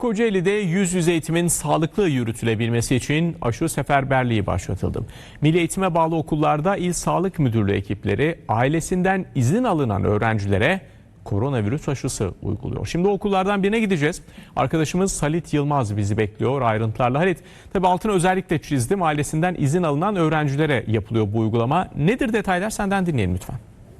Kocaeli'de yüz yüze eğitimin sağlıklı yürütülebilmesi için aşı seferberliği başlatıldı. Milli Eğitime bağlı okullarda İl Sağlık Müdürlüğü ekipleri ailesinden izin alınan öğrencilere koronavirüs aşısı uyguluyor. Şimdi okullardan birine gideceğiz. Arkadaşımız Halit Yılmaz bizi bekliyor ayrıntılarla. Halit tabi altını özellikle çizdim. Ailesinden izin alınan öğrencilere yapılıyor bu uygulama. Nedir detaylar senden dinleyelim lütfen.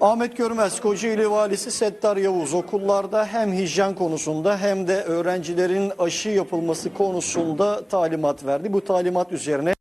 Ahmet Görmez, Kocaeli Valisi Settar Yavuz okullarda hem hijyen konusunda hem de öğrencilerin aşı yapılması konusunda talimat verdi. Bu talimat üzerine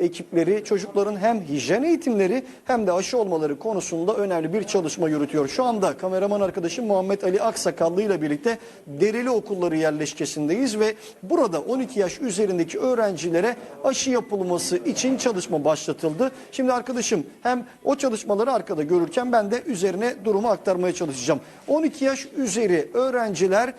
ekipleri çocukların hem hijyen eğitimleri hem de aşı olmaları konusunda önemli bir çalışma yürütüyor. Şu anda kameraman arkadaşım Muhammed Ali Aksakallı ile birlikte Dereli Okulları yerleşkesindeyiz ve burada 12 yaş üzerindeki öğrencilere aşı yapılması için çalışma başlatıldı. Şimdi arkadaşım hem o çalışmaları arkada görürken ben de üzerine durumu aktarmaya çalışacağım. 12 yaş üzeri öğrenciler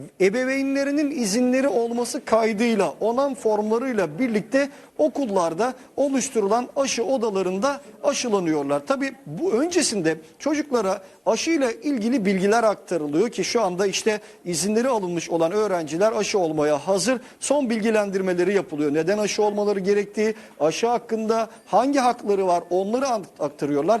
ebeveynlerinin izinleri olması kaydıyla onam formlarıyla birlikte okullarda oluşturulan aşı odalarında aşılanıyorlar. Tabi bu öncesinde çocuklara aşıyla ilgili bilgiler aktarılıyor ki şu anda işte izinleri alınmış olan öğrenciler aşı olmaya hazır. Son bilgilendirmeleri yapılıyor. Neden aşı olmaları gerektiği, aşı hakkında hangi hakları var onları aktarıyorlar.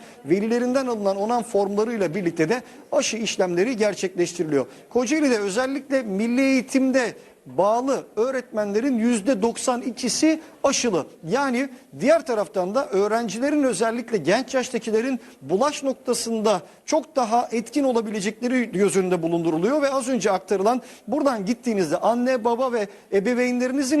Velilerinden alınan onam formlarıyla birlikte de aşı işlemleri gerçekleştiriliyor. Kocaeli'de özellikle milli eğitimde bağlı öğretmenlerin yüzde 92'si aşılı. Yani diğer taraftan da öğrencilerin özellikle genç yaştakilerin bulaş noktasında çok daha etkin olabilecekleri göz önünde bulunduruluyor ve az önce aktarılan buradan gittiğinizde anne baba ve ebeveynlerinizin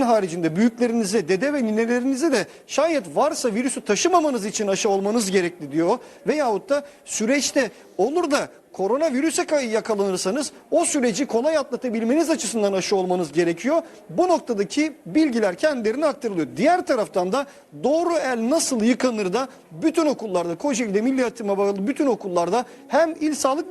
haricinde büyüklerinize, dede ve ninelerinize de şayet varsa virüsü taşımamanız için aşı olmanız gerekli diyor. Veyahut da süreçte olur da koronavirüse yakalanırsanız o süreci kolay atlatabilmeniz açısından aşı olmanız gerekiyor. Bu noktadaki bilgiler kendilerine aktarılıyor. Diğer taraftan da doğru el nasıl yıkanır da bütün okullarda Kocaeli'de Milli Eğitim'e bağlı bütün okullarda hem İl Sağlık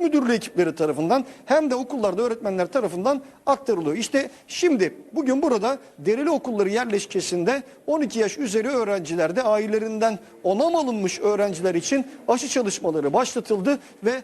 Müdürlüğü ekipleri tarafından hem de okullarda öğretmenler tarafından aktarılıyor. İşte şimdi bugün burada Dereli Okulları yerleşkesinde 12 yaş üzeri öğrencilerde ailelerinden onam alınmış öğrenciler için aşı çalışmaları başlatıldı ve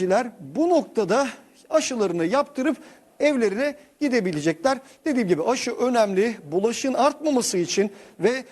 öğrenciler bu noktada aşılarını yaptırıp evlerine gidebilecekler. Dediğim gibi aşı önemli. Bulaşın artmaması için ve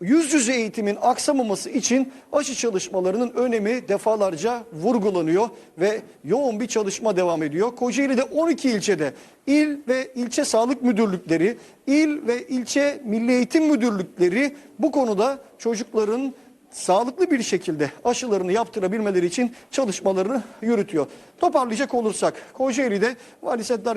yüz yüze eğitimin aksamaması için aşı çalışmalarının önemi defalarca vurgulanıyor ve yoğun bir çalışma devam ediyor. Kocaeli'de 12 ilçede il ve ilçe sağlık müdürlükleri, il ve ilçe milli eğitim müdürlükleri bu konuda çocukların sağlıklı bir şekilde aşılarını yaptırabilmeleri için çalışmalarını yürütüyor. Toparlayacak olursak Kocaeli'de Vali Seddar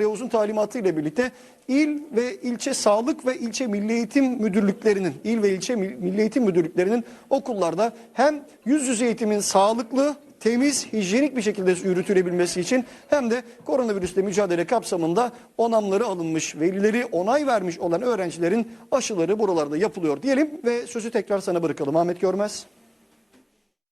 Yavuz'un talimatıyla birlikte il ve ilçe sağlık ve ilçe milli eğitim müdürlüklerinin, il ve ilçe milli eğitim müdürlüklerinin okullarda hem yüz yüze eğitimin sağlıklı temiz, hijyenik bir şekilde yürütülebilmesi için hem de koronavirüsle mücadele kapsamında onamları alınmış, velileri onay vermiş olan öğrencilerin aşıları buralarda yapılıyor diyelim ve sözü tekrar sana bırakalım Ahmet Görmez.